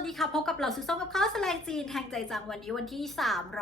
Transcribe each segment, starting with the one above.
วัสดีค่ะ พบกับเราซื้อส้มกับข้าวแสลงจีนแทงใจจังวันนี้วันที่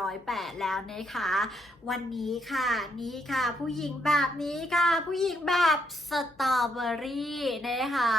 308 แล้วนะคะ วันนี้ค่ะนี่ค่ะ ผู้หญิงแบบนี้ค่ะ ผู้หญิงแบบสตรอเบอรี่นะคะ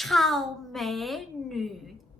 ชาวเมห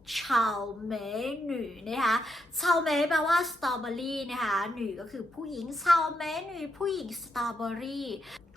นูชาวเมยหนูนะคะชาวเมยแปลว่าสตรอเบอรี่นะคะหนูก็คือผู้หญิงชาวเมยหนูผู้หญิงสตรอเบอรี่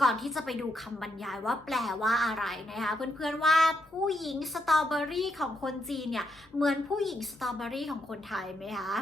ก่อนที่จะไปดูคำบรรยายว่าแปลว่าอะไรนะคะเพื่อนๆว่าผู้หญิงสตรอเบอรี่ของคนจีนเนี่ยเหมือนผู้หญิงสตรอเบอรี่ของคนไทยไหมคะ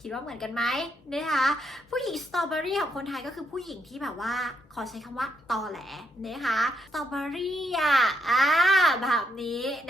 คิดว่าเหมือนกันไหมนะคะผู้หญิงสตรอเบอรี่ของคนไทยก็คือผู้หญิงที่แบบว่าขอใช้คำว่าตอแหลนะคะสตรอเบอรี่อะอ่าแบบนี้น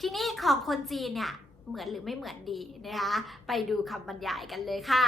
ทีนี้ของคนจีนเนี่ยเหมือนหรือไม่เหมือนดีนะคะไปดูคำบรรยายกันเลยค่ะ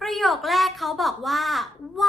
ประโยคแรกเขาบอกว่าไหว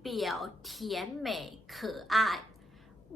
เปี่ยวเทียนเหม่เขออาย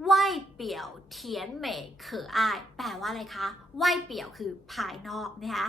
ไหวเปี่ยวเทียนเหม่เขออาย แปลว่าอะไรคะไหวเปี่ยวคือภายนอกนะคะ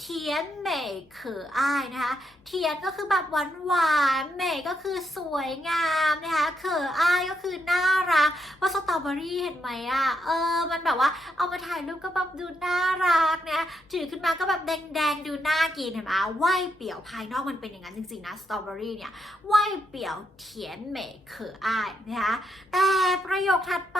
เทียนเหม่เขออายนะคะเทียนก็คือแบบหวานหวานเหม่ก็คือสวยงามนะคะเขออายก็คือน่ารักว่าสตรอเบอรี่เห็นไหมอะเออมันแบบว่าเอามาถ่ายรูปก็แบบดูน่ารักนะถือขึ้นมาก็แบบแดงๆดูน่ากินเห็นไหมไหวเปี่ยวภายนอกมันเป็นอย่างนั้นจริงๆนะสตรอเบอรี่เนี่ยไหวเปี่ยวเทียนเหม่เขออายนะคะแต่ ประโยคถัดไป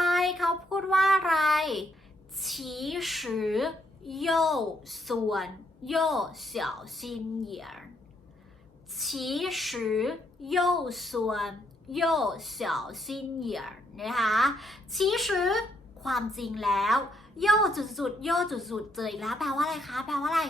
เขาพูดว่าอะไร其实又ส่วน又小心眼儿其实又ส่วน又小心眼儿นะคะ其实ความจริงแล้ว โยจุดๆโยจุดๆเจออีกแล้วแปลว่าอะไรคะ แปลว่าอะไร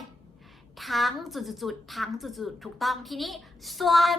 ทั้งจุดๆทั้งจุดๆถูกต้องทีนี้ ส่วน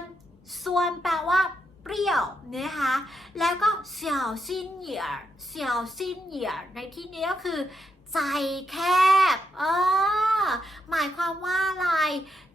ส่วนแปลว่า เปรี้ยวนะคะแล้วก็เสี่ยวซินเหยียร์เสี่ยวซินเหยียร์ในที่นี้ก็คือ ใจแคบ เออ หมายความว่าอะไร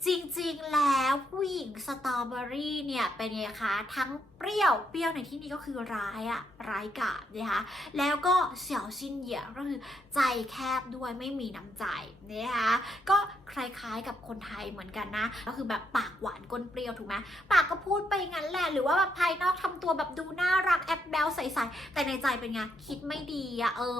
จริงๆ แล้วผู้หญิงสตรอเบอรี่เนี่ยเป็นไงคะ ทั้งเปรี้ยว เปรี้ยวในที่นี้ก็คือร้ายอะร้ายกาจนะคะ แล้วก็เสี่ยวซินเหยียก็คือใจแคบด้วยไม่มีน้ำใจนะคะก็คล้ายๆกับคนไทยเหมือนกันนะ ก็คือแบบปากหวานก้นเปรี้ยวถูกไหมปากก็พูดไปงั้นแหละ หรือว่าแบบภายนอกทำตัวแบบดูน่ารักแอบแบลใสๆแต่ในใจเป็นไงคิดไม่ดีอะเออ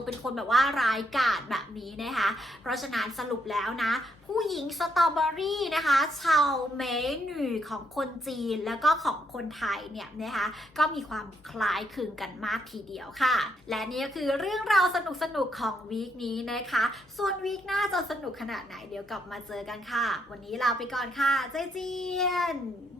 เป็นคนแบบว่าร้ายกาจแบบนี้นะคะ เพราะฉะนั้นสรุปแล้วนะ ผู้หญิงสตรอเบอรี่นะคะ ชาวเมนูของคนจีนแล้วก็ของคนไทยเนี่ยนะคะก็มีความคล้ายคลึงกันมากทีเดียวค่ะ และนี่ก็คือเรื่องราวสนุกๆของวีคนี้นะคะ ส่วนวีคหน้าจะสนุกขนาดไหนเดี๋ยวกลับมาเจอกันค่ะ วันนี้ลาไปก่อนค่ะเจเจียน